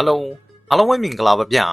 အားလုံးအားလုံးပဲမင်္ဂလာပါဗျာ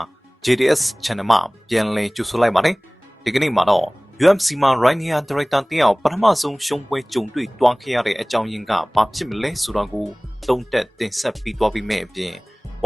JDS Channel မှာပြန်လည်ကြိုဆိုလိုက်ပါတယ်ဒီကနေ့မှာတော့ UFC မှာ Rainier Director တယောက်ပထမဆုံးရှုံးပွဲကြုံတွေ့တွားခဲ့ရတဲ့အကြောင်းရင်းကဘာဖြစ်မလဲဆိုတော့ကိုတုံးတက်တင်ဆက်ပြီးသွားပြီးမဲ့အပြင်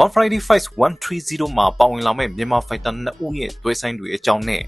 One Friday Fights 130မှာပါဝင်လာမဲ့မြန်မာ fighter 2ဦးရဲ့တွဲဆိုင်တွေအကြောင်းနဲ့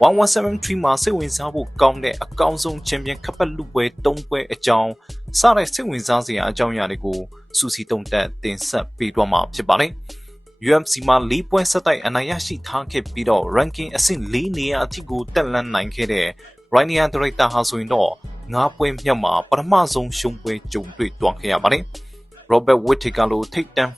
1173မှာစိတ်ဝင်စားဖို့ကောင်းတဲ့အကောင်းဆုံးချန်ပီယံခပတ်လူပွဲ၃ပွဲအကြောင်းစတဲ့စိတ်ဝင်စားစရာအကြောင်းအရာတွေကိုစူစီတုံတက်တင်ဆက်ပေးသွားမှာဖြစ်ပါတယ်။ UFC မှာ၄ပွဲဆက်တိုက်အနိုင်ရရှိထားခဲ့ပြီးတော့ ranking အဆင့်၄နေရာအထိကိုတက်လှမ်းနိုင်ခဲ့တဲ့ Rainier Director ဟာဆိုရင်တော့၅ပွဲမြောက်မှာပထမဆုံးရှုံးပွဲကြုံတွေ့တွားခဲ့ရပါတယ်။ Robert Whittaker လိုထိပ်တန်း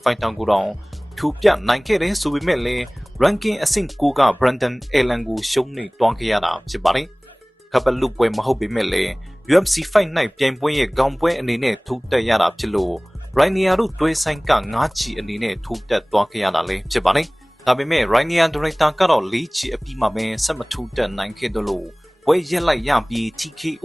fighter ကိုတောင် ထူပြနိုင်ခဲ့တယ်ဆိုပေမဲ့လည်း ranking အဆင့်9က Brandon Allen ကိုရှုံးနေတွန်းခဲ့ရတာဖြစ်ပါတယ်။ကပလူပွဲမဟုတ်ပေမဲ့လည်း UFC Fight Night ပြိုင်ပွဲရဲ့ခေါင်းပွဲအနေနဲ့ထူတက်ရတာဖြစ်လို့ Rainier တို့တွဲဆိုင်က9ချီအနေနဲ့ထူတက်သွားခဲ့ရတာလည်းဖြစ်ပါတယ်။ဒါပေမဲ့ Rainier Director ကတော့4ချီအပြီးမှပဲဆက်မထူတက်နိုင်ခဲ့တယ်လို့ပွဲရက်လိုက်ရပြီး TKO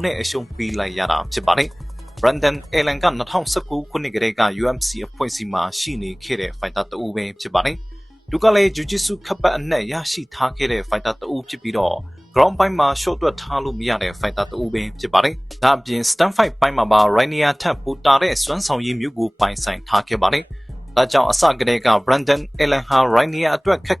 နဲ့အရှုံးပေးလိုက်ရတာဖြစ်ပါတယ်။ Brandon Allen က2019ခုနှစ်ကတည်းက UFC အဖွဲ့အစည်းမှာရှိနေခဲ့တဲ့ fighter တဦးပဲဖြစ်ပါတယ်။သူကလည်း Jiu-Jitsu ခပ်ပတ်အနက်ရရှိထားခဲ့တဲ့ fighter တဦးဖြစ်ပြီးတော့ ground ပိုင်းမှာ short တွက်ထားလို့မရတဲ့ fighter တဦးပဲဖြစ်ပါတယ်။ဒါအပြင် stand fight ပိုင်းမှာပါ Rainier ထပ်ပူတာတဲ့စွမ်းဆောင်ရည်မျိုးကိုပိုင်ဆိုင်ထားခဲ့ပါတယ်။ဒါကြောင့်အစကတည်းက Brandon Allen ဟာ Rainier အတွက်ခက်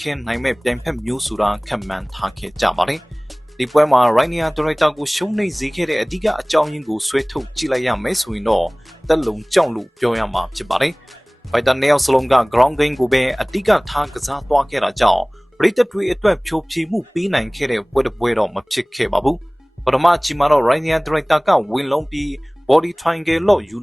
ခဲနိုင်မဲ့ပြိုင်ဖက်မျိုးဆိုတာခန့်မှန်းထားခဲ့ကြပါတယ်။ ဒီပွဲမှာ Rainier Director ကိုရှုံးနေစေခဲ့တဲ့အဓိကအကြောင်းရင်းကိုဆွဲထုတ်ကြည့်လိုက်ရမယ်ဆိုရင်တော့တက်လုံကြောက်လို့ပြောရမှာဖြစ်ပါတယ်။ဖိုက်တာနှစ်ယောက်စလုံးက ground game ကိုပဲအတိကထားကစားသွားခဲ့တာကြောင့်ပရိသတ်တွေအတွက်ဖြိုဖြေမှုပေးနိုင်ခဲ့တဲ့ပွဲတစ်ပွဲတော့မဖြစ်ခဲ့ပါဘူးပထမအချိန်မှာတော့ Rainier Director ကဝင်လုံးပြီး body triangle လို့ယူ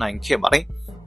နိုင်ခဲ့ပါတယ်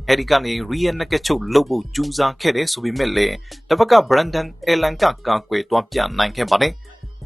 အဲဒီကနေ rear naked choke လုပ်ဖို့ကြိုးစားခဲ့တယ်ဆိုပေမဲ့လည်းတစ်ဖက်က Brandon Allen ကကာကွယ်သွားပြနိုင်ခဲ့ပါတယ်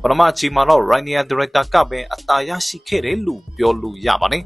ပထမအချိန်မှာတော့ Rainier Director ကပဲအသာရရှိခဲ့တယ်လို့ပြောလို့ရပါတယ်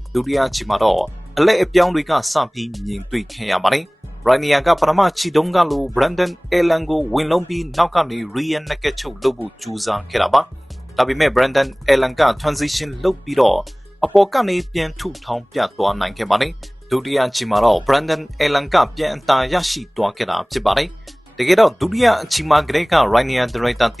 ဒုတိယအချိန်မှာတော့အလက်အပြောင်းတွေကစပြီးမြင်တွေ့ခဲ့ရပါတယ်ရိုင်နီယာကပထမချီတုံးကလို Brandon Allen ကိုဝင်လုံးပြီးနောက်ကနေ Ryan Naked ချုပ်လုပ်ဖို့ကြိုးစားခဲ့တာပါ။ဒါပေမဲ့ Brandon Allen က transition လုပ်ပြီးတော့အပေါ်ကနေပြန်ထုထောင်းပြသွားနိုင်ခဲ့ပါတယ်။ဒုတိယချီမှာတော့ Brandon Allen ကပြန်အသာရရှိသွားခဲ့တာဖြစ်ပါတယ်။ တကယ်တော့ဒုတိယအချီမှာဂရိတ်က Rainier Director တ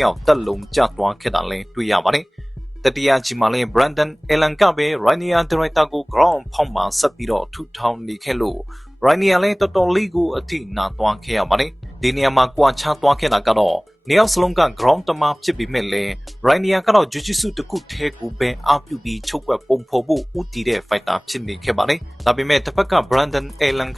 ယောက်တက်လုံးကျသွားခဲ့တာလည်းတွေ့ရပါတယ်။တတိယချီမှာလည်း Brandon Allen ကပဲ Rainier Director ကို ground ဖောက်မှဆက်ပြီးတော့ထုထောင်းနေခဲ့လို့ရိုင်းနီယာလည်းတော်တော်လေးကိုအထိနာသွားခဲ့ရပါတယ်။ ဒီနေရာမှာကွာခြားသွားခဲ့တာကတော့နေရာစလုံးက ground တမဖြစ်ပြီးမဲ့လည်းရိုင်းနီယာကတော့ jiu-jitsu တခုထဲကိုပဲအပြုပြီးချုပ်ကွက်ပုံဖော်ဖို့ဦးတည်တဲ့ fighter ဖြစ်နေခဲ့ပါတယ်။ဒါပေမဲ့တစ်ဖက်က Brandon Allen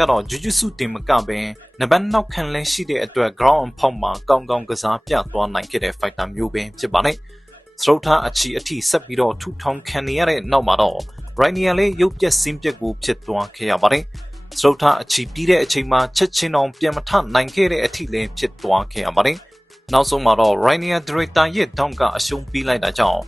ကတော့ jiu-jitsu တင်မကပဲနဘန်နောက်ခံလဲရှိတဲ့အတွက် ground ဖောက်မှာကောင်းကောင်းကစားပြသွားနိုင်ခဲ့တဲ့ fighter မျိုးပဲဖြစ်ပါတယ်။စရုပ်ထားအချီအထိဆက်ပြီးတော့ထူထောင်ခံနေရတဲ့နောက်မှာတော့ Rainier လေးရုပ်ပြက်စင်းပြက်ကိုဖြစ်သွားခဲ့ရပါတယ်။ စရုပ်ထအချီပြီးတဲ့အချိန်မှာချက်ချင်းအောင်ပြန်မထနိုင်ခဲ့တဲ့အထိလည်းဖြစ်သွားခဲ့ရပါတယ်။နောက်ဆုံးမှာတော့ Rainier Director ရဲ့တောင်းကအရှုံးပေးလိုက်တာကြောင့်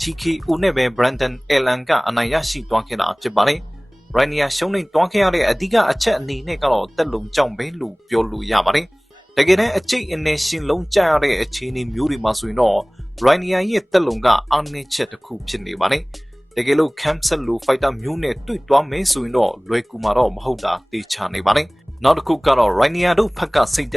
TKO နဲ့ပဲ Brandon Allen ကအနိုင်ရရှိသွားခဲ့တာဖြစ်ပါတယ်။ Rainier ရှုံးနေတွန်းခဲ့ရတဲ့အဓိကအချက်အနေနဲ့ကတော့တက်လုံကြောင့်ပဲလို့ပြောလို့ရပါတယ်။တကယ်တမ်းအကျိတ်အနေရှင်လုံးကြရတဲ့အခြေအနေမျိုးတွေမှာဆိုရင်တော့ Rainier ရဲ့တက်လုံကအားနည်းချက်တစ်ခုဖြစ်နေပါတယ်။ တကယ်လို့ Campset လို fighter မျိုးနဲ့တွေ့သွားမယ်ဆိုရင်တော့လွယ်ကူမှာတော့မဟုတ်တာသိချနေပါတယ်နောက်တစ်ခုကတော့ Rainier တို့ဖက်ကစိတ်သ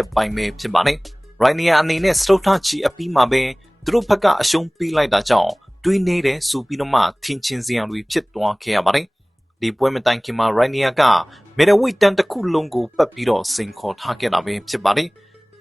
က်ပိုင်ပဲဖြစ်ပါတယ် Rainier အနေနဲ့ Strota ချီအပြီးမှာပဲသူတို့ဖက်ကအရှုံးပေးလိုက်တာကြောင့်တွေးနေတယ်ဆိုပြီးတော့မှထင်ချင်းစရာတွေဖြစ်သွားခဲ့ရပါတယ်ဒီပွဲမတိုင်ခင်မှာ Rainier က middleweight တန်တစ်ခုလုံးကိုပတ်ပြီးတော့စိန်ခေါ်ထားခဲ့တာပဲဖြစ်ပါတယ်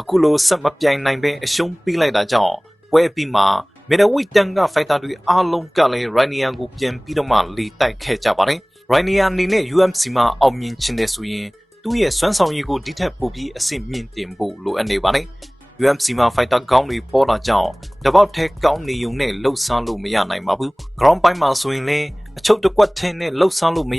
အခုလိုဆက်မပြိုင်နိုင်ပဲအရှုံးပေးလိုက်တာကြောင့်ပွဲအပြီးမှာ မီဒဝိတ်တန်ကဖိုက်တာတွေအားလုံးကလည်းရိုင်နီယာကိုပြန်ပြီးတော့မှလေတိုက်ခဲ့ကြပါတယ်။ရိုင်နီယာအနေနဲ့ UMC မှာအောင်မြင်ချင်တယ်ဆိုရင်သူ့ရဲ့စွမ်းဆောင်ရည်ကိုဒီထက်ပိုပြီးအဆင့်မြင့်တင်ဖို့လိုအပ်နေပါတယ်။ UMC မှာ fighter ကောင်းတွေပေါ်တာကြောင့်တပေါက်ထဲကောင်းနေုံနဲ့လှုပ်ရှားလို့မရနိုင်ပါဘူး။ ground ပိုင်းမှာဆိုရင်လည်းအချုပ်တကွက်ထဲနဲ့လှုပ်ရှားလို့မ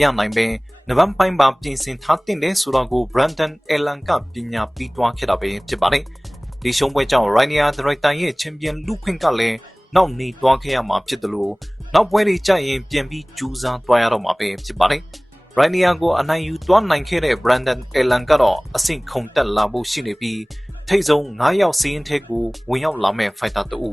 ရနိုင်ပဲနဗမ်ပိုင်းမှာပြင်ဆင်ထားတင်တယ်ဆိုတော့ကို Brandon Allen ကပညာပြီးသွားခဲ့တာပဲဖြစ်ပါတယ်။ဒီရှုံးပွဲကြောင့် Rainier Director ရဲ့ champion လူခွင့်ကလည်း နောက်နေသွားခဲ့ရမှာဖြစ်တယ်လို့နောက်ပွဲတွေကြရင်ပြန်ပြီးကြိုးစားသွားရတော့မှာပဲဖြစ်ပါတယ်။ Rainier ကိုအနိုင်ယူသွားနိုင်ခဲ့တဲ့ Brandon Allen ကတော့အဆင့်ခုန်တက်လာဖို့ရှိနေပြီးထိတ်ဆုံး9ယောက်စီးရင်ထဲကိုဝင်ရောက်လာမဲ့ fighter တူ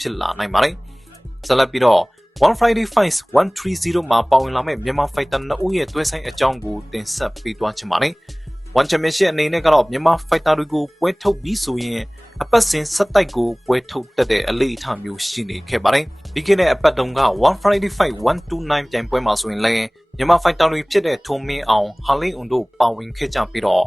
ဖြစ်လာနိုင်ပါတယ်။ဆက်လက်ပြီးတော့ One Friday Fights 130မှာပါဝင်လာမဲ့မြန်မာ fighter 2ဦးရဲ့တွဲဆိုင်အကြောင်းကိုတင်ဆက်ပေးသွားချင်ပါတယ်။ One Championship အနေနဲ့ကတော့မြန်မာ fighter တွေကိုပွဲထုတ်ပြီးဆိုရင်အပတ်စဉ်ဆက်တိုက်ကိုပွဲထုတ်တတ်တဲ့အလေးအထားမျိုးရှိနေခဲ့ပါတယ်။ပြီးခဲ့တဲ့အပတ်တုန်းက1 Friday Fight 129ပြိုင်ပွဲမှာဆိုရင်လည်းမြန်မာ fighter တွေဖြစ်တဲ့ထုံမင်းအောင်ဟာလင်းအွန်တို့ပါဝင်ခဲ့ကြပြီးတော့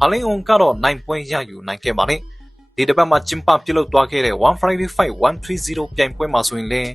ဟာလင်းအွန်ကတော့နိုင်ပွဲရယူနိုင်ခဲ့ပါတယ်။ဒီတစ်ပတ်မှာကျင်းပပြုလုပ်သွားခဲ့တဲ့1 Friday Fight 130ပြိုင်ပွဲမှာဆိုရင်လည်း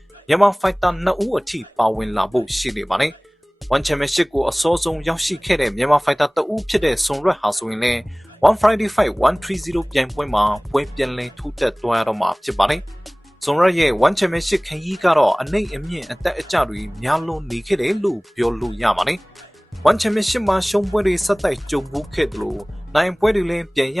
မြန်မာ fighter 2ဦးအထိပါဝင်လာဖို့ရှိနေပါတယ်။ One Championship ကိုအစောဆုံးရောက်ရှိခဲ့တဲ့မြန်မာ fighter တဦးဖြစ်တဲ့ဆွန်ရက်ဟာဆိုရင်လည်း1 Friday Fight 130ပြိုင်ပွဲမှာပွဲပြန်လည်ထိုးတက်သွားရတော့မှာဖြစ်ပါတယ်။ဇွန်ရက်ရဲ့ One Championship ခရီးကတော့အနိုင်အမြင့်အသက်အကျတွေများလွန်နေခဲ့တယ်လို့ပြောလို့ရပါတယ်။ One Championship မှာရှုံးပွဲတွေဆက်တိုက်ကြုံဘူးခဲ့တယ်လို့နိုင်ပွဲတွေလည်းပြန်ရ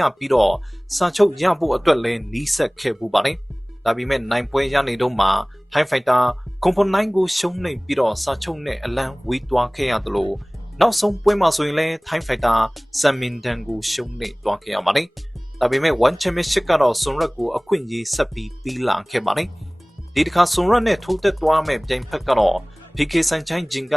ပြီးတော့စာချုပ်ရဖို့အတွက်လည်းနီးစပ်ခဲ့ပူပါတယ်။ ဒါပေမဲ့နိုင်ပွဲရနေတော့မှ Thai Fighter ကွန်ဖို9ကိုရှုံးနေပြီးတော့စာချုပ်နဲ့အလံဝေးသွားခဲ့ရတယ်လို့နောက်ဆုံးပွဲမှာဆိုရင်လည်း Thai Fighter ဆမ်မင်တန်ကိုရှုံးနေသွားခဲ့ရပါတယ်။ဒါပေမဲ့ One Championship ကတော့ဆွန်ရက်ကိုအခွင့်အရေးဆက်ပြီးပြီးလာခဲ့ပါတယ်။ဒီတစ်ခါဆွန်ရက်နဲ့ထိုးသက်သွားမဲ့ပြိုင်ဖက်ကတော့ PK ဆန်ချိုင်းဂျင်က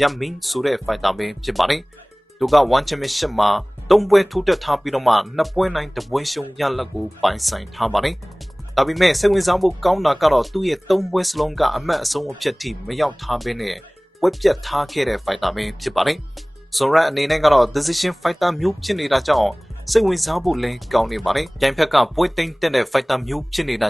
ယမင်းဆိုတဲ့ fighter ပဲဖြစ်ပါတယ်။သူက One Championship မှာ၃ပွဲထိုးတက်ထားပြီးတော့မှနှစ်ပွဲနိုင်တစ်ပွဲရှုံးရလက်ကိုပိုင်ဆိုင်ထားပါတယ်။ ဒါပေမဲ့စိတ်ဝင်စားဖို့ကောင်းတာကတော့သူ့ရဲ့၃ပွဲစလုံးကအမတ်အဆုံးအဖြစ်ထိမရောက်ထားဘဲနဲ့ဝက်ပြတ်ထားခဲ့တဲ့ fighter ပဲဖြစ်ပါတယ်။ Zorat အနေနဲ့ကတော့ decision fighter မျိုးဖြစ်နေတာကြောင့်စိတ်ဝင်စားဖို့လည်းကောင်းနေပါတယ်။ကြိုင်ဖက်ကပွဲသိမ်းတဲ့ fighter မျိုးဖြစ်နေတာ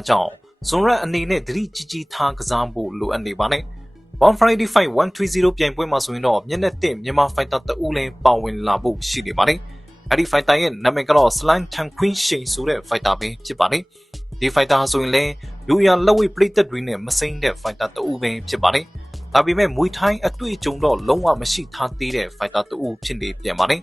ကြောင့် Zorat အနေနဲ့သတိကြီးကြီးထားကစားဖို့လိုအပ်နေပါတယ်။ One Friday Fight 130ပြိုင်ပွဲမှာဆိုရင်တော့မျက်နှာတစ်မြန်မာ fighter တဦးလည်းပါဝင်လာဖို့ရှိနေပါတယ်။အဲဒီ fighter ရဲ့နာမည်ကတော့ Slime Tan Queen Shin ဆိုတဲ့ fighter ပဲဖြစ်ပါတယ်။ ဒီ fighter ဆိုရင်လည်းလူရလက်ဝိတ်ပရိသတ်တွေနဲ့မစိမ့်တဲ့ fighter တဦးပဲဖြစ်ပါတယ်။ဒါပေမဲ့မွေထိုင်းအတွေ့အကြုံတော့လုံးဝမရှိထားသေးတဲ့ fighter တူဖြစ်နေပြန်ပါတယ်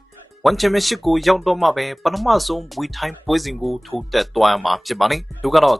။ One Championship ကိုရောက်တော့မှပဲပထမဆုံးမွေထိုင်းပွဲစဉ်ကိုထိုးတက်သွားရမှာဖြစ်ပါတယ်။သူကတော့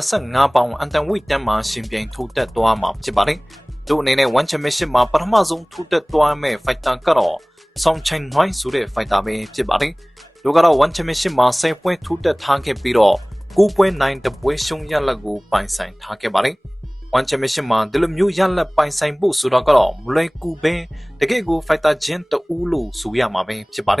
135ပေါင်အန်တန်ဝိတ်တန်းမှာရှင်ပြိုင်ထိုးတက်သွားမှာဖြစ်ပါတယ်။သူအနေနဲ့ One Championship မှာပထမဆုံးထိုးတက်သွားမဲ့ fighter ကတော့ Song Chen Noi ဆိုတဲ့ fighter ပဲဖြစ်ပါတယ်။သူကတော့ One Championship မှာ10ပွဲထိုးတက်ထားခဲ့ပြီးတော့ 9ပွဲ9တပွဲရှုံးရလက်ကိုပိုင်ဆိုင်ထားခဲ့ပါတယ်။ One Championship မှာဒီလိုမျိုးရလက်ပိုင်ဆိုင်ဖို့ဆိုတော့ကတော့မလွယ်ကူပဲတကယ့်ကို fighter ချင်းတူလို့ဆိုရမှာပဲဖြစ်ပါတ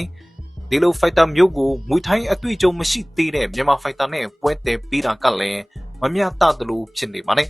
ယ်ဒီလို fighter မျိုးကိုမွေထိုင်းအတွေ့အကြုံမရှိသေးတဲ့မြန်မာ fighter နဲ့ပွဲတည်ပေးတာကလည်းမမျှတသလိုဖြစ်နေပါတယ်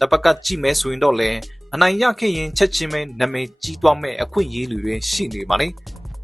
တပတ်ကကြည့်မဲဆိုရင်တော့လည်းအနိုင်ရခဲ့ရင်ချက်ချင်းပဲနာမည်ကြီးသွားမဲ့အခွင့်အရေးတွေရှိနေပါတယ်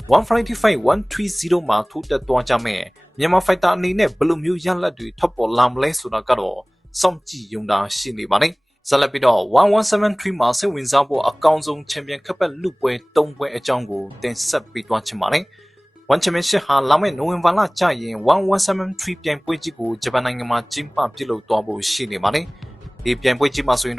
155 130မှာထိုးတက်သွားကြမဲ့မြန်မာ fighter အနေနဲ့ဘယ်လိုမျိုးရလက်တွေထပ်ပေါ်လာမလဲဆိုတာကတော့စောင့်ကြည့်ရုံသာရှိနေပါတယ်ဆက်လက်ပြီးတော့1173မှာစိတ်ဝင်စားဖို့အကောင်းဆုံးချန်ပီယံကပ်လူပွဲ၃ပွဲအကြောင်းကိုတင်ဆက်ပေးသွားချင်ပါတယ်။ One Championship ဟာလာမယ့်နိုဝင်ဘာလကျရင်1173ပြိုင်ပွဲကြီးကိုဂျပန်နိုင်ငံမှာကျင်းပပြုလုပ်သွားဖို့ရှိနေပါတယ်။ ဒီပြိုင်ပွဲကြီးမှာဆိုရင်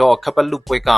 တော့ကပ်လူပွဲက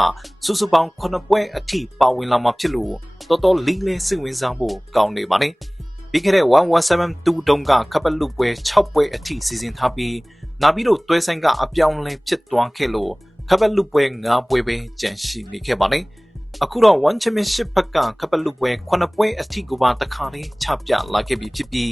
စုစုပေါင်း9ပွဲအထိပါဝင်လာမှာဖြစ်လို့တော်တော်လေးလေးစိတ်ဝင်စားဖို့ကောင်းနေပါတယ်။ပြီးခဲ့တဲ့1172တုန်းကကပ်လူပွဲ6ပွဲအထိစီစဉ်ထားပြီးနာပြီးတော့တွဲဆိုင်ကအပြောင်းလဲဖြစ်သွားခဲ့လို့ကပလူပွဲ9ပွဲပဲကျန်ရှိနေခဲ့ပါတယ်။အခုတော့ One Championship ဘက်ကကပလူပွဲ9ပွဲအထိကိုပါတခါလေးချပြလာခဲ့ပြီဖြစ်ပြီး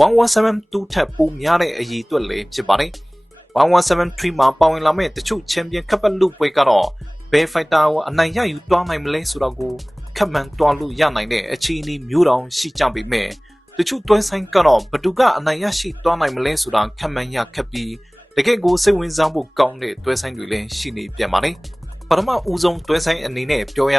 1172ထက်ပိုများတဲ့အရေးအတွက်လည်းဖြစ်ပါတယ်။ 1173မှာပါဝင်လာမဲ့တချို့ချန်ပီယံကပလူပွဲကတော့ဘယ်ဖိုက်တာကိုအနိုင်ရယူသွားနိုင်မလဲဆိုတော့ကိုခက်မှန်သွားလို့ရနိုင်တဲ့အခြေအနေမျိုးတောင်ရှိကြပေမဲ့တချို့တွဲဆိုင်ကတော့ဘသူကအနိုင်ရရှိသွားနိုင်မလဲဆိုတာခက်မှန်ရခက်ပြီးတကယ့်ကိုစိတ်ဝင်စားဖို့ကောင်းတဲ့တွဲဆိုင်တွေလည်းရှိနေပြန်ပါတယ်။ပထမဦးဆုံးတွဲဆိုင်အနေနဲ့ပြောရ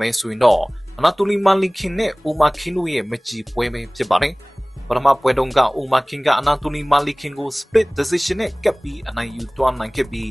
မယ်ဆိုရင်တော့အနာတိုလီမာလီခင်နဲ့အိုမာခင်တို့ရဲ့မကြီးပွဲပဲဖြစ်ပါတယ်။ ပထမပွဲတုန်းကအိုမာခင်ကအနာတိုလီမာလီခင်ကို split decision နဲ့ကပ်ပြီးအနိုင်ယူသွားနိုင်ခဲ့ပြီး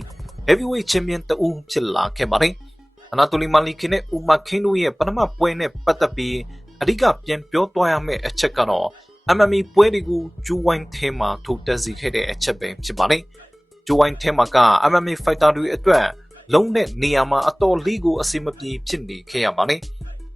heavyweight champion တဦးဖြစ်လာခဲ့ပါတယ်။အနာတိုလီမာလီခင်နဲ့အိုမာခင်တို့ရဲ့ပထမပွဲနဲ့ပတ်သက်ပြီးအဓိကပြန်ပြောသွားရမယ့်အချက်ကတော့ MMA ပွဲတွေကိုဂျူဝိုင်းထဲမှာထိုးတက်စီခဲ့တဲ့အချက်ပဲဖြစ်ပါတယ်။ဂျိုဝိုင်းထဲမှာက MMA fighter တွေအတွက်လုံးတဲ့နေရာမှာအတော်လေးကိုအစီမပြေဖြစ်နေခဲ့ရပါတယ်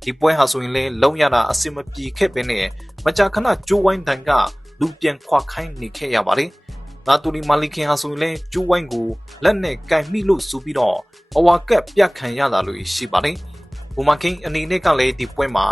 ဒီပွဲဟာဆိုရင်လည်းလုံးရတာအစီမပြေခဲ့ပဲနဲ့မကြာခဏဂျိုဝိုင်းတန်ကလူပြန်ခွာခိုင်းနေခဲ့ရပါတယ်နာတူလီမာလီခင်ဟာဆိုရင်လည်းဂျိုဝိုင်းကိုလက်နဲ့ကင်မိလို့ဆိုပြီးတော့အဝါကက်ပြတ်ခံရတာလို့ရှိပါတယ်ဘူမာကင်းအနေနဲ့ကလည်းဒီပွဲမှာ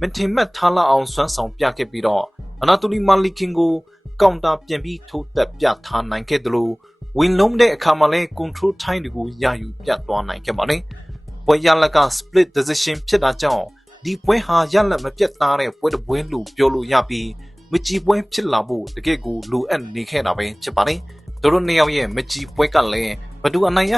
မထင်မှတ်ထားလောက်အောင်စွမ်းဆောင်ပြခဲ့ပြီးတော့အနာတူလီမာလီခင်ကိုကောင်တာပြန်ပြီးထိုးတက်ပြထားနိုင်ခဲ့တယ်လို့ဝင်လုံးတဲ့အခါမှာလဲ control time တွေကိုရယူပြတ်သွားနိုင်ခဲ့ပါတယ်။ပွဲရလက်က split decision ဖြစ်တာကြောင့် ဒီပွဲဟာရလက်မပြတ်သားတဲ့ပွဲတစ်ပွဲလို့ပြောလို့ရပြီးမကြည်ပွဲဖြစ်လာဖို့တကယ့်ကိုလိုအပ်နေခဲ့တာပဲဖြစ်ပါတယ်။သူတို့နှစ်ယောက်ရဲ့မကြည်ပွဲကလည်းဘယ်သူအနိုင်ရ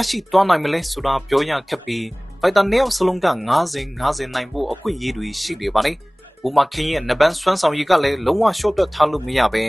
ရှိသွားနိုင်မလဲဆိုတာပြောရခက်ပြီးဖိုက်တာနှစ်ယောက်စလုံးက90 90နိုင်ဖို့အခွင့်အရေးတွေရှိနေပါတယ်။ဘူမာခင်ရဲ့နဘန်ဆွမ်းဆောင်ရည်ကလည်းလုံးဝ short တွက်ထားလို့မရပဲ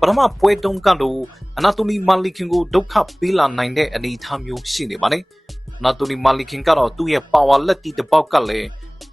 ပထမပွဲတုန်းကလို့အနာတိုနီမာလီခင်ကိုဒုက္ခပေးလာနိုင်တဲ့အနေအထားမျိုးရှိနေပါတယ်။အ နာတိုနီမာလီခင်ကတော့သူ့ရဲ့ power လက်တီတစ်ပေါက်ကလည်း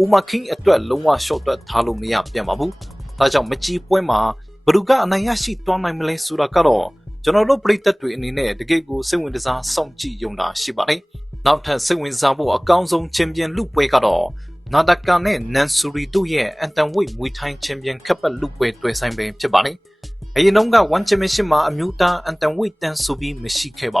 ဥမာခင်အတွက်လုံးဝ short တွက်ထားလို့မရပြန်ပါဘူး။ဒါကြောင့်မကြည်ပွဲမှာဘယ်သူကအနိုင်ရရှိသွားနိုင်မလဲဆိုတာကတော့ကျွန်တော်တို့ပြည်သက်တွေအနေနဲ့တကယ့်ကိုစိတ်ဝင်စားစောင့်ကြည့်ရုံသာရှိပါတယ်။နောက်ထပ်စိတ်ဝင်စားဖို့အကောင်းဆုံးချန်ပီယံလူပွဲကတော့နာဒကာနဲ့နန်ဆူရီတို့ရဲ့အန်တန်ဝိတ်မွေထိုင်းချန်ပီယံကပ်ပတ်လူပွဲတွေ့ဆိုင်ပင်ဖြစ်ပါတယ်။အရင်တုန်းက1ချန်ပီယံရှစ်မှာအမျိုးသားအန်တန်ဝိတ်တန်ဆိုပြီးမရှိခဲ့ပါ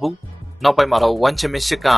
ဘူး။နောက်ပိုင်းမှာတော့1ချန်ပီယံရှစ်က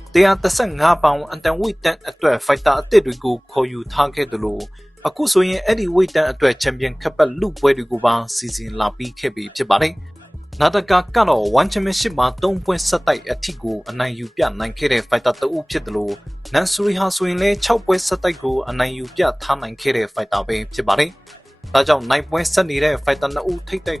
135ပေါင်အန်တန်ဝိတ်တန်အတွက်ဖိုက်တာအသစ်တွေကိုခေါ်ယူထားခဲ့တယ်လို့အခုဆိုရင်အဲ့ဒီဝိတ်တန်အတွက်ချန်ပီယံကပ်ပတ်လူပွဲတွေကိုပါစီစဉ်လာပြီးခဲ့ပြီဖြစ်ပါတယ်။နာတကာကတော့1 championship မှာ3ပွဲဆက်တိုက်အထိကိုအနိုင်ယူပြနိုင်ခဲ့တဲ့ fighter တဦးဖြစ်တယ်လို့နန်ဆူရီဟာဆိုရင်လည်း6ပွဲဆက်တိုက်ကိုအနိုင်ယူပြထားနိုင်ခဲ့တဲ့ fighter ပဲဖြစ်ပါတယ်။ဒါကြောင့်နိုင်ပွဲဆက်နေတဲ့ fighter 2ဦးထိတ်တိုက်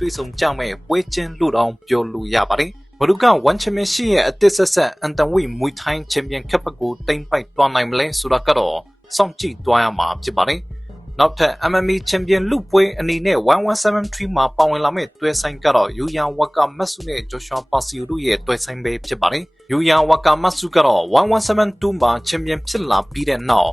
တွေ့ဆုံကြမဲ့ပွဲချင်းလို့တောင်ပြောလို့ရပါတယ်။ ဘလူက1 championship ရဲ့အသစ်ဆက်ဆက်အန်တန်ဝိမွေထိုင်း champion ကပ်ကိုတိမ့်ပိုက်သွားနိုင်မလဲဆိုတာကတော့စောင့်ကြည့်သွားရမှာဖြစ်ပါတယ်။နောက်ထပ် MMA Champion လူပွဲအနေနဲ့1173မှာပါဝင်လာမဲ့တွဲဆိုင်ကတော့ယူယာဝါကာမတ်စုနဲ့ဂျိုရှွာပါစီယိုတို့ရဲ့တွဲဆိုင်ပဲဖြစ်ပါတယ်။ယူယာဝါကာမတ်စုကတော့1172မှာ Champion ဖြစ်လာပြီးတဲ့နောက်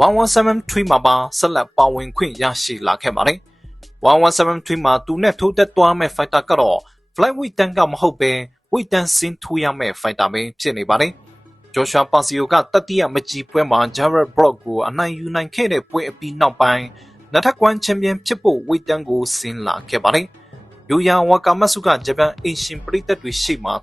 1173မှာပါဆက်လက်ပါဝင်ခွင့်ရရှိလာခဲ့ပါတယ်။1173မှာသူနဲ့ထိုးတက်သွားမဲ့ fighter ကတော့ flyweight တန်ကမဟုတ်ပဲ weight တန်စင်းထူရမဲ့ fighter ပဲဖြစ်နေပါတယ်။ဂျိုရှွာပါစီယိုကတတိယမကြီးပွဲမှာ Jared Brock ကိုအနိုင်ယူနိုင်ခဲ့တဲ့ပွဲအပြီးနောက်ပိုင်းနထကွမ်ချန်ပီယံဖြစ်ဖို့ဝိတ်တန်းကိုဆင်းလာခဲ့ပါတယ်။ယူယာဝါကာမတ်စုကဂျပန်အင်ရှင်ပရိသတ်တွေရှေ့မှာ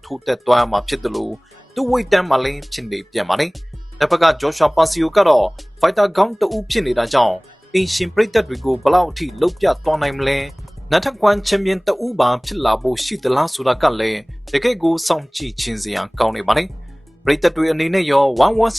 ထိုးတက်သွားရမှာဖြစ်တယ်လို့သူ့ဝိတ်တန်းမှာလည်းဖြစ်နေပြန်ပါတယ်။တစ်ဖက်ကဂျော့ရှွာပါစီယိုကတော့ဖိုက်တာကောင်းတူဖြစ်နေတာကြောင့်အင်ရှင်ပရိသတ်တွေကိုဘလောက်အထိလုတ်ပြသွားနိုင်မလဲ။ နထကွမ်ချန်ပီယံတူပါဖြစ်လာဖို့ရှိသလားဆိုတာကလည်းတကယ့်ကိုစောင့်ကြည့်ခြင်းစရာကောင်းနေပါတယ်။ပရိသတ်တွေအနေနဲ့ရော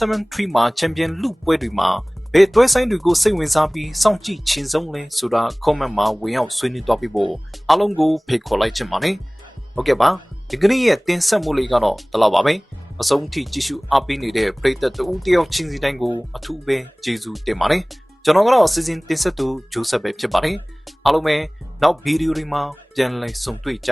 1173မှာချန်ပီယံလူပွဲတွေမှာဘယ်တွဲဆိုင်တွေကိုစိတ်ဝင်စားပြီးစောင့်ကြည့်ခြင်းဆုံးလဲဆိုတာ comment မှာဝင်ရောက်ဆွေးနွေးသွားပြီးဖို့အားလုံးကိုဖိတ်ခေါ်လိုက်ချင်ပါတယ်။ဟုတ်ကဲ့ပါဒီကနေ့ရဲ့တင်ဆက်မှုလေးကတော့ဒီလောက်ပါပဲ။အဆုံးထိကြည့်ရှုအားပေးနေတဲ့ပရိသတ်တူတယောက်ချင်းစီတိုင်းကိုအထူးပဲကျေးဇူးတင်ပါတယ်။ ကျွန်တော်ကတော့စီစဉ်တင်ဆက်သူဂျိုးဆက်ပဲဖြစ်ပါတယ်။အားလုံးပဲနောက်ဗီဒီယိုတွေမှာပြန်လည်ဆုံတွေ့ကြ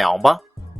ရအောင်ပါ။